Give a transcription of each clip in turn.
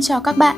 Xin chào các bạn.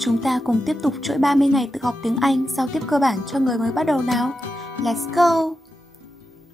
Chúng ta cùng tiếp tục chuỗi 30 ngày tự học tiếng Anh giao tiếp cơ bản cho người mới bắt đầu nào. Let's go!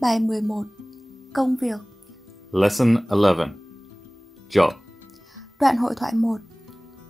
Bài 11 Công việc Lesson 11 Job Đoạn hội thoại 1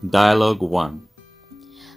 Dialogue 1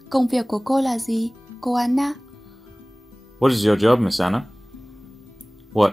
Công việc của cô là gì, cô Anna? What is your job, Miss Anna? What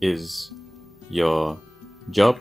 is your job,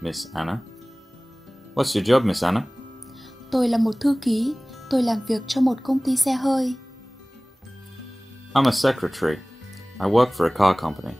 Miss Anna? What's your job, Miss Anna? Tôi là một thư ký, tôi làm việc cho một công ty xe hơi. I'm a secretary. I work for a car company.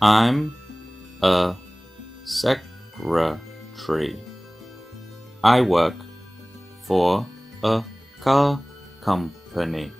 I'm a secretary. I work for a car company.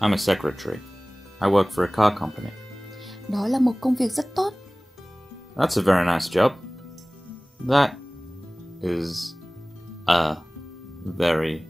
I'm a secretary. I work for a car company. Đó là một công việc rất tốt. That's a very nice job. That is a very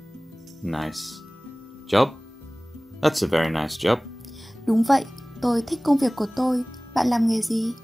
nice job. That's a very nice job. Đúng vậy, tôi thích công việc của tôi. Bạn làm nghề gì?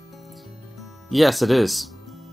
Yes, it is.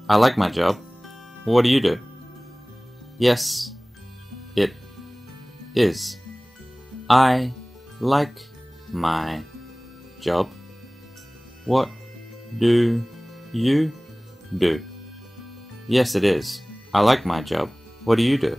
I like my job. What do you do? Yes, it is. I like my job. What do you do? Yes, it is. I like my job. What do you do?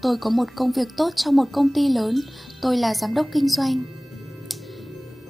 Tôi có một công việc tốt trong một công ty lớn. Tôi là giám đốc kinh doanh.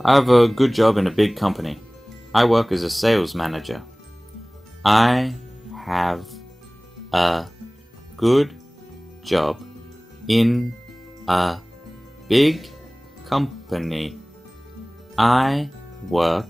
I have a good job in a big company. I work as a sales manager. I have a good job in a big company. I work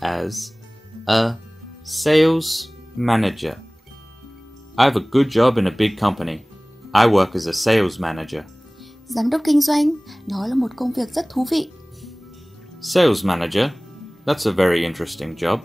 as a sales manager. I have a good job in a big company. I work as a sales manager. Giám đốc kinh doanh, đó là một công việc rất thú vị. Sales manager. That's a very interesting job.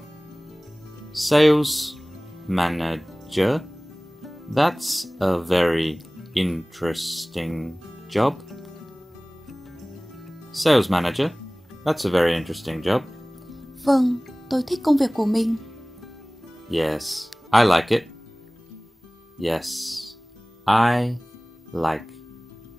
Sales manager. That's a very interesting job. Sales manager. That's a very interesting job. Vâng, tôi thích công việc của mình. Yes, I like it. Yes, I like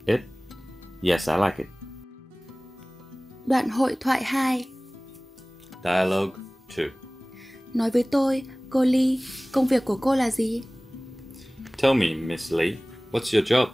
it. Yes, I like it. Đoạn hội thoại 2 Dialogue 2. Nói với tôi, cô Ly, công việc của cô là gì? Tell me, Miss Lee, what's your job?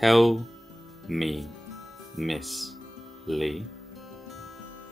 Tell me, Miss Lee,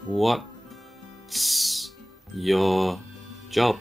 what's your job?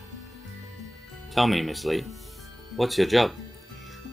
Tell me, Miss Lee, what's your job?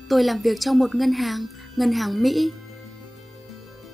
Tôi làm việc trong một ngân hàng, ngân hàng Mỹ.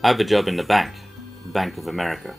I have a job in the bank, Bank of America.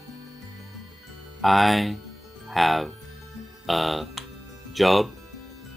I have a job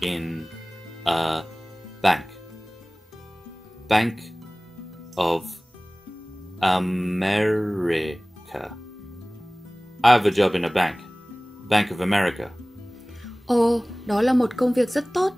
in a bank, Bank of America. I have a job in a bank, Bank of America. Ồ, đó là một công việc rất tốt.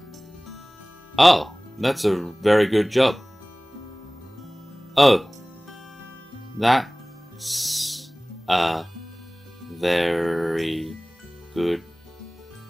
Oh, that's a very good job. Oh, that's a very good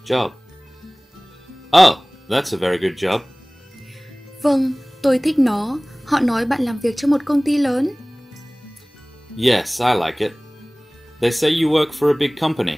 job. Oh, that's a very good job. Vâng, tôi thích nó. Họ nói bạn làm việc cho một công ty lớn. Yes, I like it. They say you work for a big company.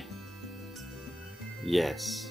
Yes,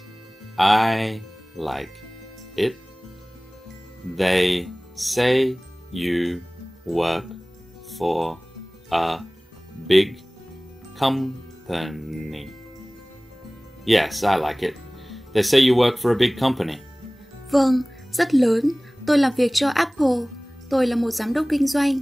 I like it. They say you work for a big company. Yes, I like it. They say you work for a big company. Vâng, rất lớn. Tôi làm việc cho Apple. Tôi là một giám đốc kinh doanh.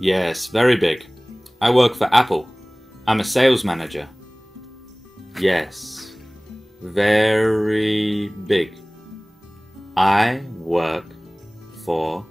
Yes, very big. I work for Apple. I'm a sales manager. Yes, very big. I work for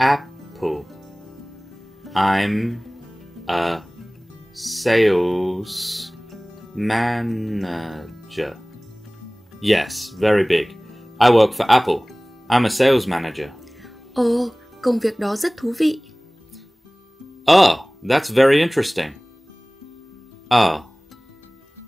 Apple. I'm a sales manager. Yes, very big. I work for Apple. I'm a sales manager. Ồ, công việc đó rất thú vị. Oh, that's very interesting. Oh,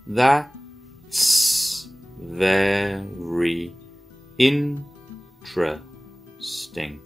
that's very interesting. Interesting.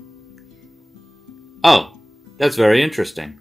Oh, that's very interesting.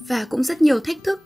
Và cũng rất nhiều thách thức.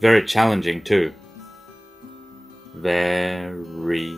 Very challenging too. Very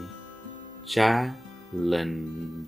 challenging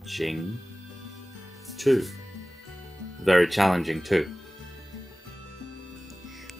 too. Very challenging too.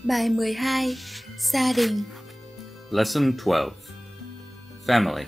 Bài 12 Gia đình Lesson 12 Family.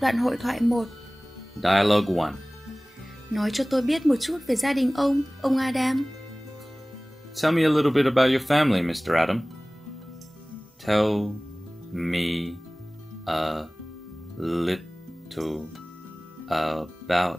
Đoạn hội thoại 1 Dialogue 1. Nói cho tôi biết một chút về gia đình ông, ông Adam. Tell me a little bit about your family, Mr. Adam. Tell me a little about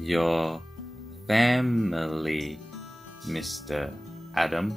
your family, Mr. Adam.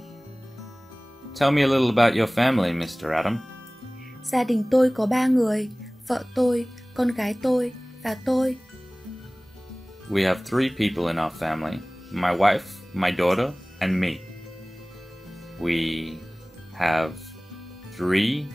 Tell me a little about your family, Mr. Adam. Gia đình tôi có ba người, vợ tôi, con gái tôi và tôi. We have three people in our family my wife, my daughter, and me. We have three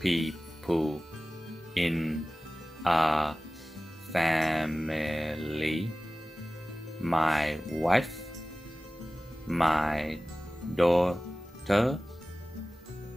people in our family my wife, my daughter,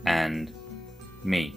and me.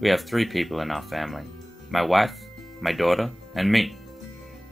We have three people in our family my wife, my daughter, and me.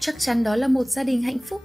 Chắc chắn đó là một gia đình hạnh phúc.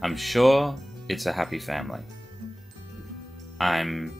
I'm sure it's a happy family. I'm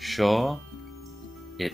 sure it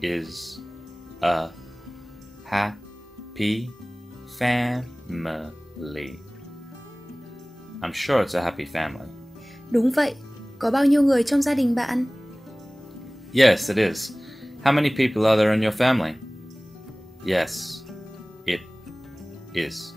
is a happy family. I'm sure it's a happy family. Đúng vậy, có bao nhiêu người trong gia đình bạn? Yes, it is. How many people are there in your family? Yes, it is.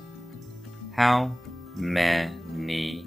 How many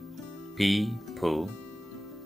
people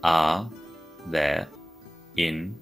are there in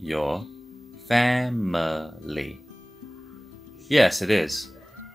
your family? Yes, it is.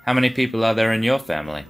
How many people are there in your family?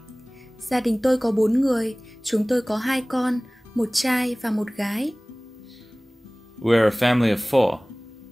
Gia đình tôi có người, chúng tôi có hai con, một trai và một gái. We're a family of four.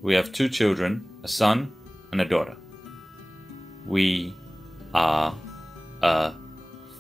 We have two children, a son and a daughter. We are a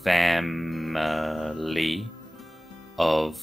family of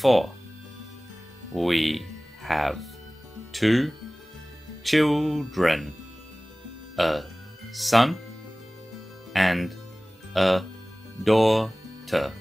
four. We have two children, a son and a daughter.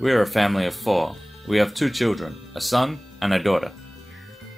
We're a family of four. We have two children, a son and a daughter.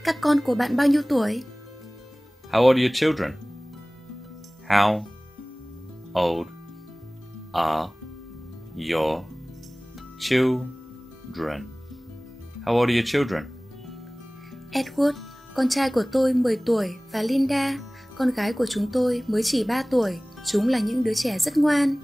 Các con của bạn bao nhiêu tuổi? How old are your children? How old are your children? How old are your children? Edward, con trai của tôi 10 tuổi và Linda, con gái của chúng tôi mới chỉ 3 tuổi. Chúng là những đứa trẻ rất ngoan.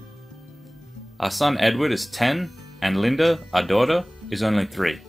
Our son Edward is 10, and Linda, our daughter, is only 3.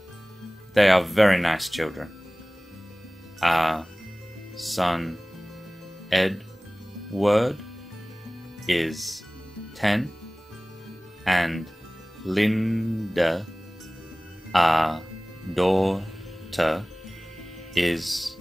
They are very nice children. Our son Edward is 10, and Linda, our daughter, is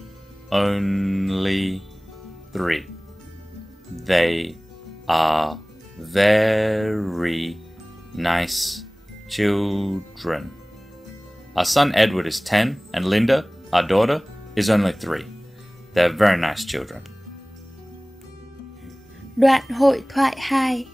only 3. They are very nice children. Our son Edward is 10, and Linda, our daughter, is only 3. They're very nice children. Đoạn hội thoại 2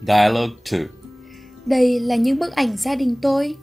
Dialogue 2 Đây là những bức ảnh gia đình tôi.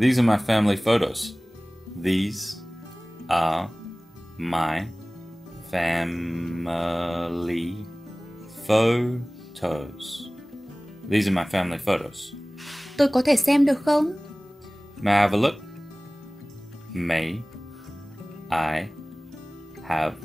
These are my family photos. These are my family photos. These are my family photos. Tôi có thể xem được không? May I have a look? May I have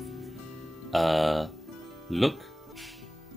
a look?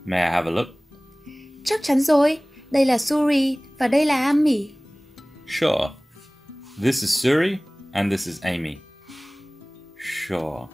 May I have a look? Chắc chắn rồi. Đây là Suri và đây là Ami. Sure. This is Suri and this is Amy. Sure.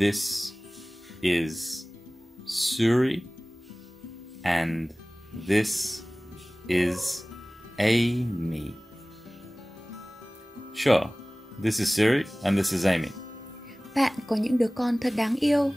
This is Suri and this is Amy. Sure. This is Suri and this is Amy. Bạn có những đứa con thật đáng yêu.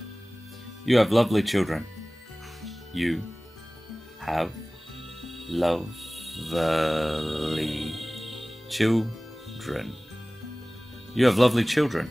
You have lovely children. You have lovely children. You have lovely children.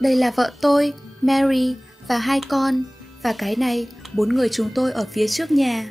Đây là vợ tôi, Mary và hai con và cái này bốn người chúng tôi ở phía trước nhà.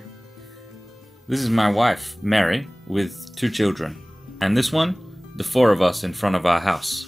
This is my wife, Mary, with two children. And this one, the four of us in front of our house.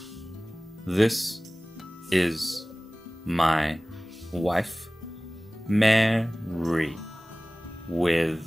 This is my wife, Mary, with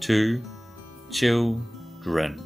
two children.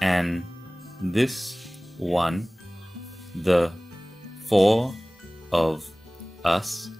And this one, the four of us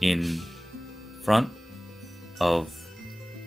in front of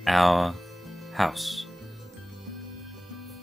our house.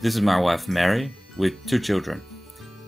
This is my wife Mary with two children.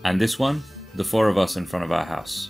And this one, the four of us in front of our house.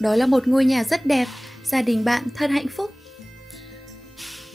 Đó là một ngôi nhà rất đẹp, gia đình bạn thật hạnh phúc.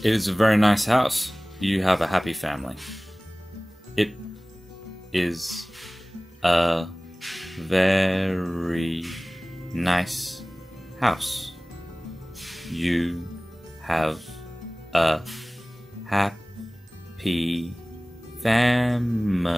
It is a very nice house. You have a happy family. It is a very nice house. You have a happy family.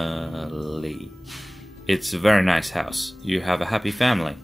It's a very nice house. You have a happy family.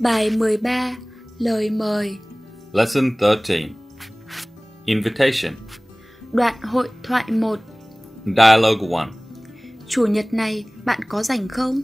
Bài 13, lời mời, Lesson 13 Invitation. đoạn hội thoại 1. Dialogue 1. Chủ nhật này bạn có rảnh không?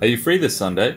Are you free this Sunday?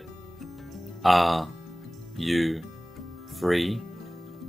Are you free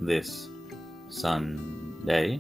this Sunday?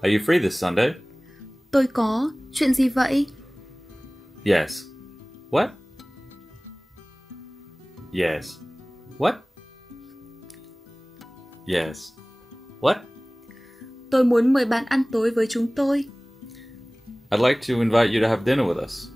Are you free this Sunday? Tôi có, chuyện gì vậy? Yes. What? Yes. What? Yes. What? Tôi muốn mời bạn ăn tối với chúng tôi. I'd like to invite you to have dinner with us.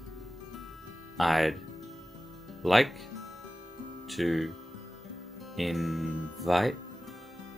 I'd like to invite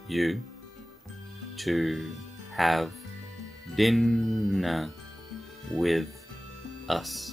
you to have dinner with us.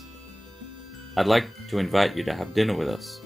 I'd like to invite you to have dinner with us.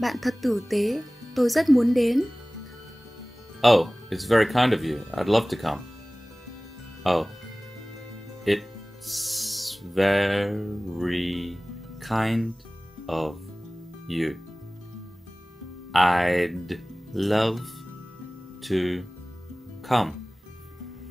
Bạn thật tử tế, tôi rất muốn đến. Oh, it's very kind of you. I'd love to come. Oh, it's very kind of you. I'd love to come.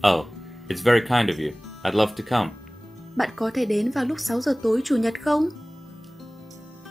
Oh, it's very kind of you. I'd love to come. Bạn có thể đến vào lúc 6 giờ tối chủ nhật không?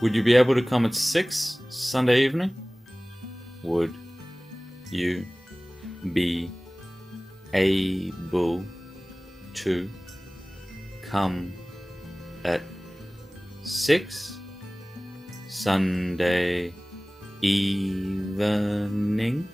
Would you be able to come at 6 Sunday evening? Would you be able to come at 6 Sunday evening?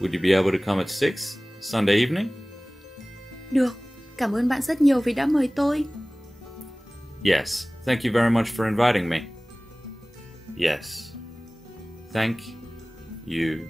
Would you be able to come at 6 Sunday evening? Được, cảm ơn bạn rất nhiều vì đã mời tôi. Yes. Thank you very much for inviting me. Yes. Thank you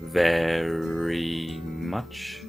very much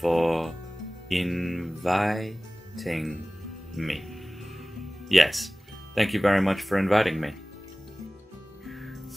for inviting me. Yes. Thank you very much for inviting me.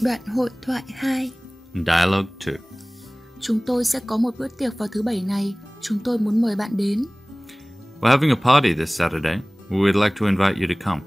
Đoạn hội thoại 2 Dialogue 2. Chúng tôi sẽ có một bữa tiệc vào thứ bảy này. Chúng tôi muốn mời bạn đến. We're having a party this Saturday. We'd like to invite you to come.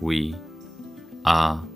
We are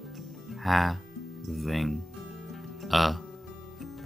having a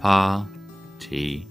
party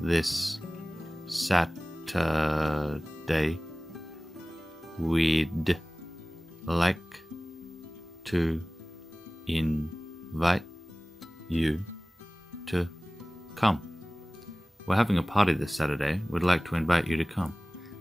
this Saturday. We'd like to invite you to come. We're having a party this Saturday. We'd like to invite you to come.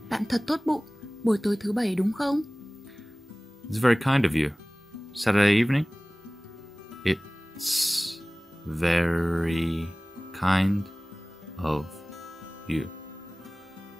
Bạn thật tốt bụng. Buổi tối thứ bảy đúng không? It's very kind of you. Saturday evening? It's very kind of you.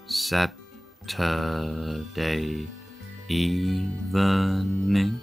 Saturday evening?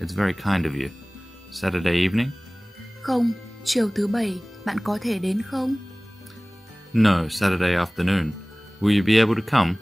It's very kind of you. Saturday evening? Không, chiều thứ bảy bạn có thể đến không? No, Saturday afternoon. Will you be able to come?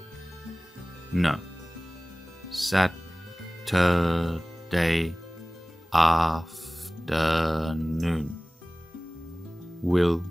No. Saturday afternoon. Will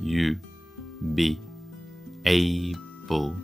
you be able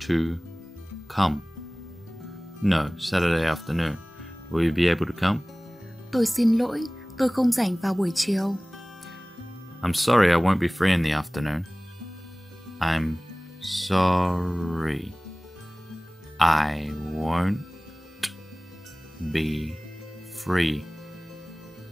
to come? No, Saturday afternoon. Will you be able to come? Tôi xin lỗi, tôi không rảnh vào buổi chiều. I'm sorry I won't be free in the afternoon. I'm sorry I won't be free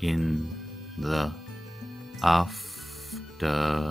in the afternoon.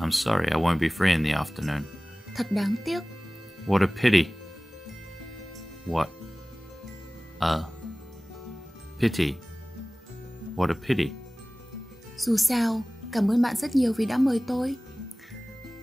I'm sorry I won't be free in the afternoon. Thật đáng tiếc. What a pity. What a pity. What a pity. Dù sao, cảm ơn bạn rất nhiều vì đã mời tôi.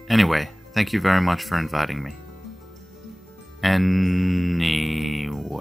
Anyway, thank you very much for inviting me.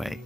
Anyway,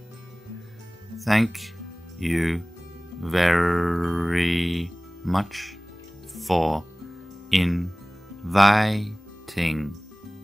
thank you very much for inviting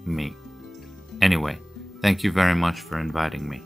me. Anyway, thank you very much for inviting me.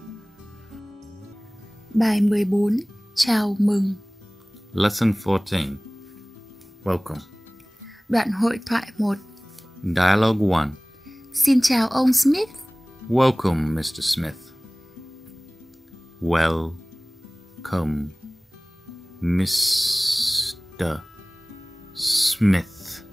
Bài 14. Chào mừng. Lesson 14. Welcome. Đoạn hội thoại 1. Dialogue 1. Xin chào ông Smith. Welcome, Mr. Smith. Welcome, Mr. Smith.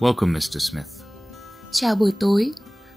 Welcome, Mr. Smith. Chào buổi tối.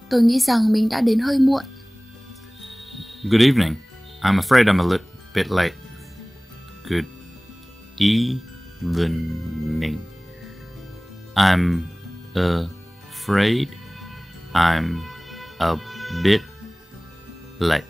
Tôi nghĩ rằng mình đã đến hơi muộn. Good evening. I'm afraid I'm a little bit late. Good evening. I'm afraid I'm a bit late.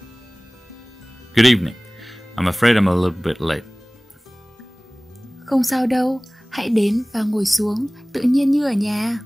Good evening. I'm afraid I'm a little bit late. Không sao đâu, hãy đến và ngồi xuống, tự nhiên như ở nhà.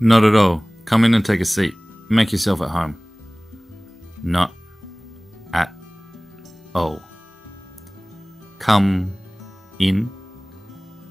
Not at all. Come in and take a seat. Make yourself at home. Not at all. Come in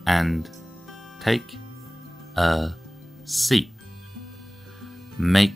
and take a seat. Make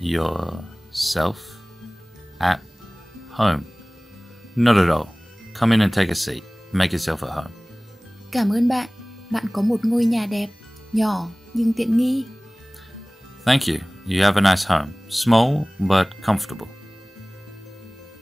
yourself at home. Not at all. Come in and take a seat. Make yourself at home. Cảm ơn bạn. Bạn có một ngôi nhà đẹp, nhỏ nhưng tiện nghi. Thank you. You have a nice home. Small but comfortable.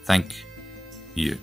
Thank you.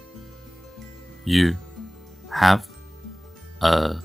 You have a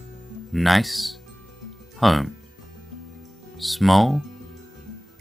nice home. Small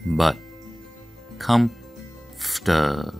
but comfortable.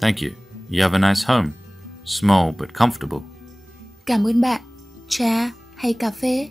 Thank you. You have a nice home. Small but comfortable. Cảm ơn bạn. Trà hay cà phê?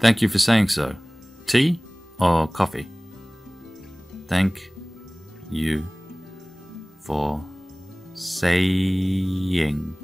Thank you for saying so. Tea or coffee? Thank you for saying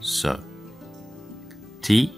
so. Tea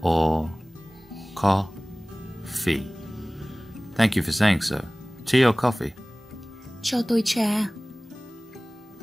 or coffee? Thank you for saying so. Tea or coffee? Cho tôi trà.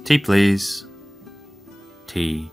Tea, please. Tea,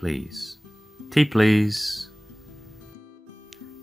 please. Tea, please.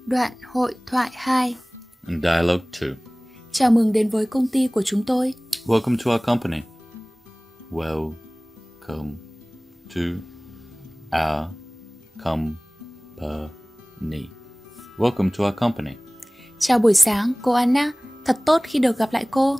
Đoạn hội thoại 2. And dialogue 2. Chào mừng đến với công ty của chúng tôi. Welcome to our company. Welcome to our company. Welcome to our company. Chào buổi sáng, cô Anna. Thật tốt khi được gặp lại cô.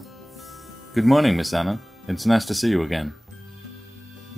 Good morning, Miss Anna. It's nice to see you again.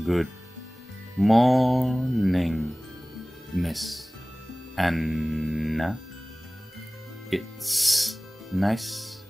Good morning, Miss Anna. It's nice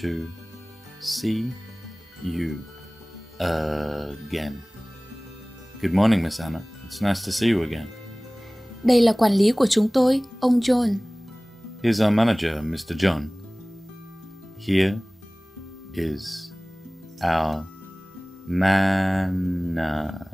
to see you again. Good morning, Miss Anna. It's nice to see you again. Đây là quản lý của chúng tôi, ông John. Here's our manager, Mr. John. Here is our manager,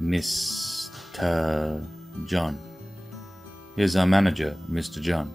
Mr. John. Here's our manager, Mr. John.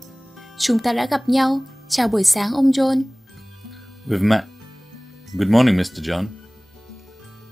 Chúng ta đã gặp nhau. Chào buổi sáng ông John. We've met. Good morning, Mr. John.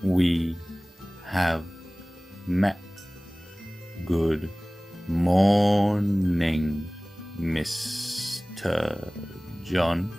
We have met. Good morning, Mr. John.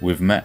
We've met.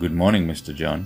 Good morning, Mr. John.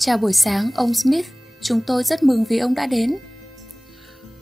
Chào buổi sáng, ông Smith. Chúng tôi rất mừng vì ông đã đến.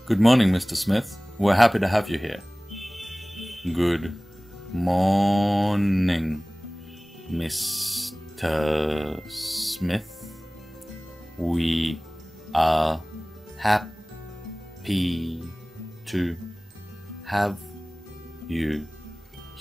Good morning, Mr. Smith. We're happy to have you here. Good morning, Mr. Smith. We are happy to have you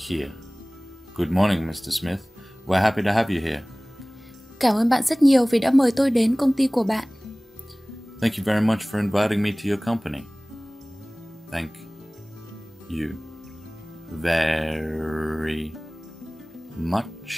here. Good morning, Mr. Smith. We're happy to have you here. Cảm ơn bạn rất nhiều vì đã mời tôi đến công ty của bạn. Thank you very much for inviting me to your company. Thank you very much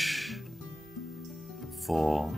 for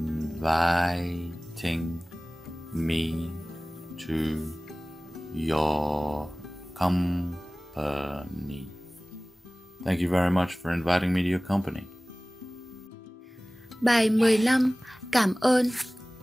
inviting me to your company. Thank you very much for inviting me to your company. Bài 15. Cảm ơn.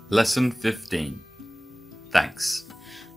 Lesson 15. Thanks.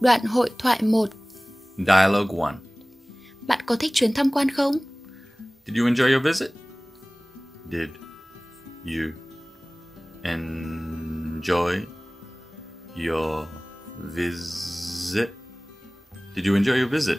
Đoạn hội thoại 1. Dialogue 1. Bạn có thích chuyến tham quan không? Did you enjoy your visit? Did you enjoy your visit? Did you enjoy your visit?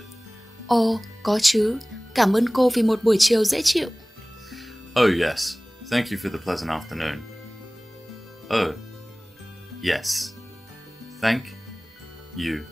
Ồ, có chứ. Cảm ơn cô vì một buổi chiều dễ chịu. Oh, yes. Thank you for the pleasant afternoon. Oh, yes. Thank you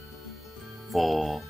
for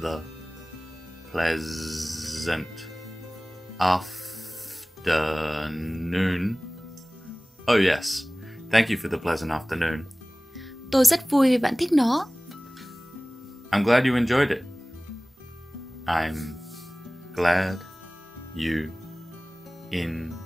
the pleasant afternoon. Oh, yes. Thank you for the pleasant afternoon. Tôi rất vui vì bạn thích nó. I'm glad you enjoyed it. I'm glad you enjoyed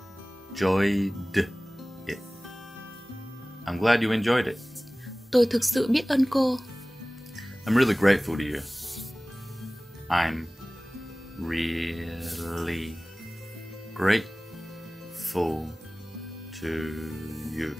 it. I'm glad you enjoyed it. Tôi thực sự biết ơn cô. I'm really grateful to you. I'm really grateful to you.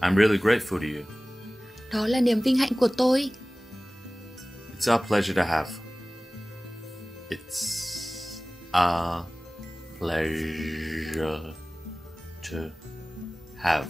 I'm really grateful to you. Đó là niềm vinh hạnh của tôi. It's our pleasure to have. It's our pleasure to have.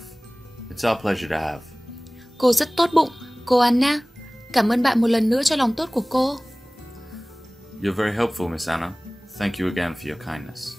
It's our pleasure to have. Cô rất tốt bụng, cô Anna. Cảm ơn bạn một lần nữa cho lòng tốt của cô. You're very helpful, Miss Anna. Thank you again for your kindness.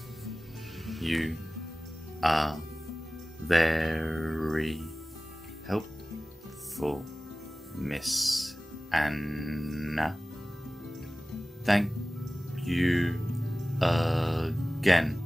You are very helpful, Miss Anna. Thank you again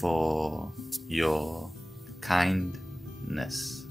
for your kindness.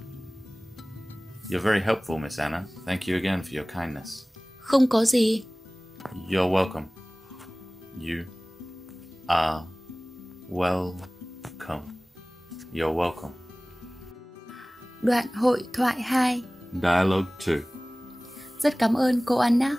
You're very helpful, Miss Anna. Thank you again for your kindness. Không có gì. You're welcome. You are welcome. You're welcome. Đoạn hội thoại 2. Dialogue 2. Rất cảm ơn cô Anna.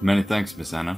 Many thanks, Miss Anna.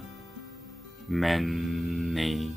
Many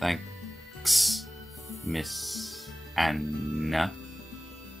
thanks, Miss Anna.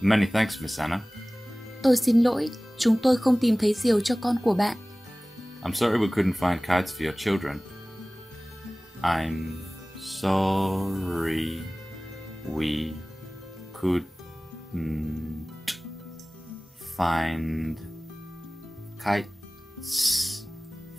Many thanks, Miss Anna. Tôi xin lỗi, chúng tôi không tìm thấy diều cho con của bạn. I'm sorry we couldn't find kites for your children. I'm sorry we couldn't find kites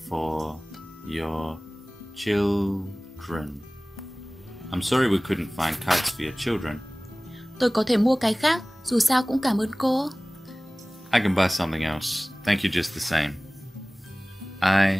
for your children. I'm sorry we couldn't find kites for your children. Tôi có thể mua cái khác, dù sao cũng cảm ơn cô. I can buy something else. Thank you just the same. I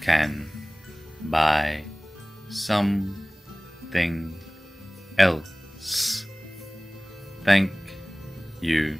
can buy something else. Thank you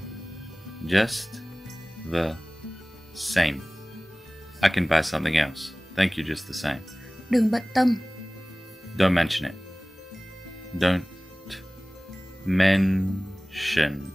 just the same. I can buy something else. Thank you just the same. Đừng bận tâm. Don't mention it. Don't mention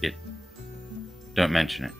it. Don't mention it.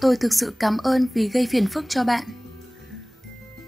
Tôi thực sự cảm ơn vì gây phiền phức cho bạn.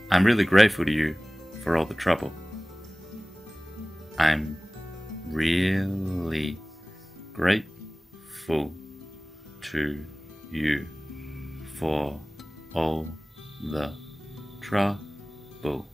I'm really grateful to you for all the trouble. I'm really grateful to you for all the trouble.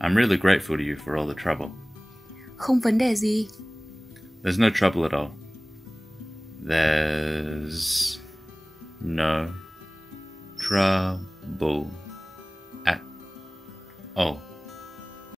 I'm really grateful to you for all the trouble. Không vấn đề gì. There's no trouble at all. There's no trouble at all.